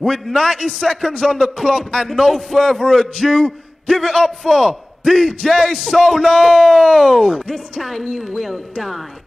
With 90 seconds on the clock and no further ado, give it up for DJ Solo! This time you will die.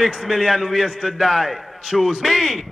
Six million ways to die. Choose me.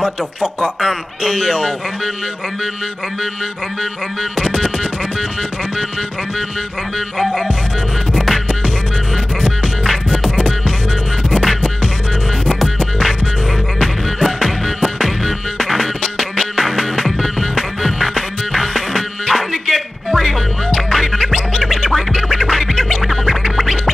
Motherfucker, I'm ill.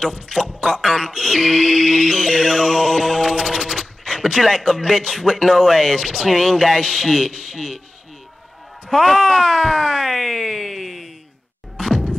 Motherfucker, I'm ill. But you like a bitch with no ass. You ain't got shit. Time!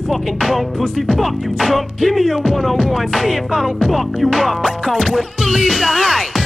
Fucking punk pussy, fuck you, chump. Give me a one on one, see if I don't fuck you up. Come with believe the hype.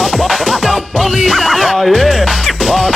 Don't believe. Believe hype. Oh yeah! Don't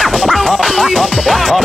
believe. Don't,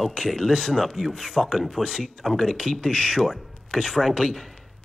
Okay, listen up, you fucking pussy. I'm gonna keep this short, because frankly,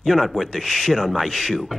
you're not worth the shit on my shoe.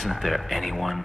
Isn't there anyone,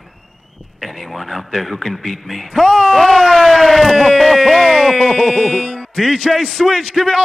anyone out there who can beat me? Time! DJ Switch, give it up